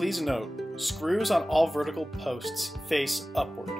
Please note, screws on all vertical posts face upward.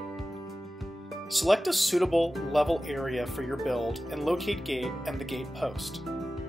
Select a suitable level area for your build and locate gate and the gate post.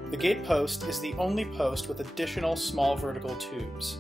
The gate post is the only post with additional small vertical tubes.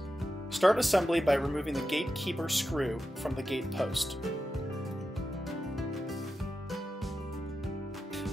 Start assembly by removing the gatekeeper screw from the gate post.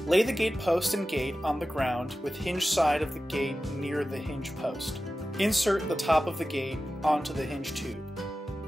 Lay the gate post and gate on the ground with hinge side of the gate near the hinge post. Insert the top of the gate onto the hinge tube.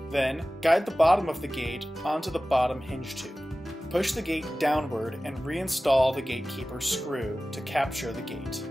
Then, guide the bottom of the gate onto the bottom hinge tube. Push the gate downward and reinstall the gatekeeper screw to capture the gate.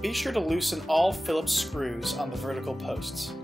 Be sure to loosen all Phillips screws on the vertical posts.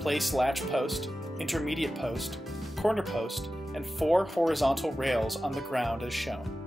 Place latch post, intermediate post, corner post, and four horizontal rails on the ground as shown.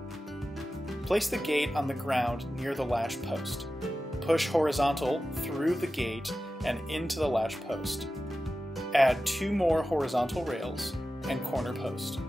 Place the gate on the ground near the latch post. Push horizontal through the gate and into the latch post. Add two more horizontal rails and corner post.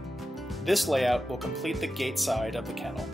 This layout will complete the gate side of the kennel.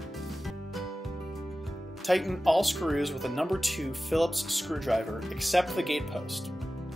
Tighten all screws with a number 2 Phillips screwdriver except the gate post.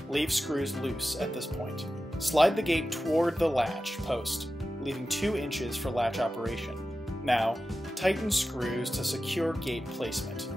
Leave screws loose at this point. Slide the gate toward the latch post, leaving 2 inches for latch operation. Now, tighten screws to secure gate placement.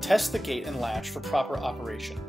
Test the gate and latch for proper operation.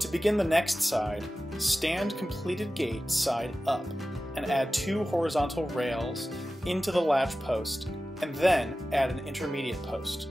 To begin the next side, stand completed gate side up and add two horizontal rails into the latch post and then add an intermediate post.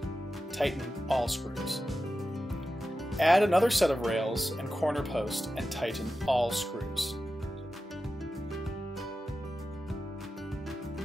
Tighten all screws. Add another set of rails and corner post and tighten all screws.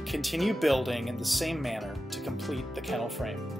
Continue building in the same manner to complete the kennel frame.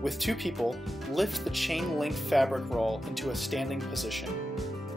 With two people, lift the chain link fabric roll into a standing position.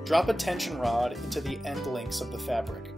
Drop a tension rod into the end links of the fabric.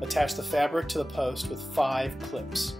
Attach the fabric to the post with five clips.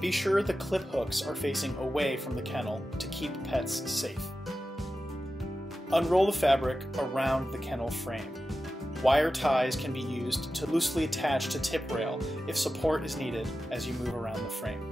Be sure the clip hooks are facing away from the kennel to keep pets safe. Unroll the fabric around the kennel frame. Wire ties can be used to loosely attach to tip rail if support is needed as you move around the frame.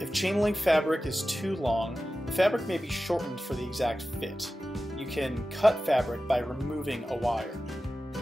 If chain link fabric is too long, the fabric may be shortened for the exact fit. You can cut fabric by removing a wire.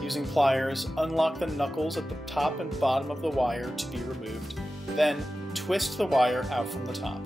Using pliers, unlock the knuckles at the top and bottom of the wire to be removed, then twist the wire out from the top.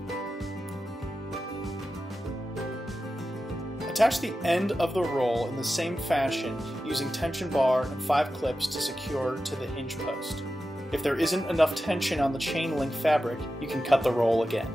Attach the end of the roll in the same fashion using tension bar and five clips to secure to the hinge post. If there isn't enough tension on the chain link fabric, you can cut the roll again.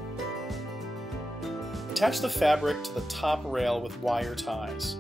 Attach the fabric to the top rail with wire ties.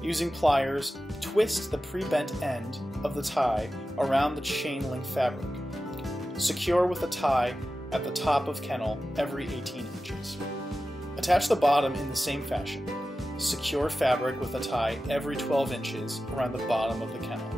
Using pliers, twist the pre-bent end of the tie around the chain link fabric. Secure with a tie at the top of kennel every 18 inches. Attach the bottom in the same fashion. Secure fabric with a tie every 12 inches around the bottom of the kennel.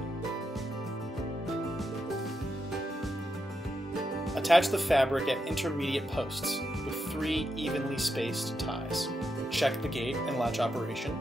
Attach the fabric at intermediate posts with three evenly spaced ties. Check the gate and latch operation.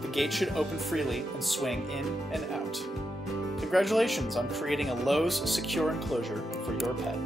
The gate should open freely and swing in and out. Congratulations on creating a Lowe's secure enclosure for your pet.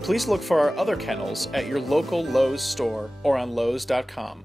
Please look for our other kennels at your local Lowe's store or on Lowe's.com.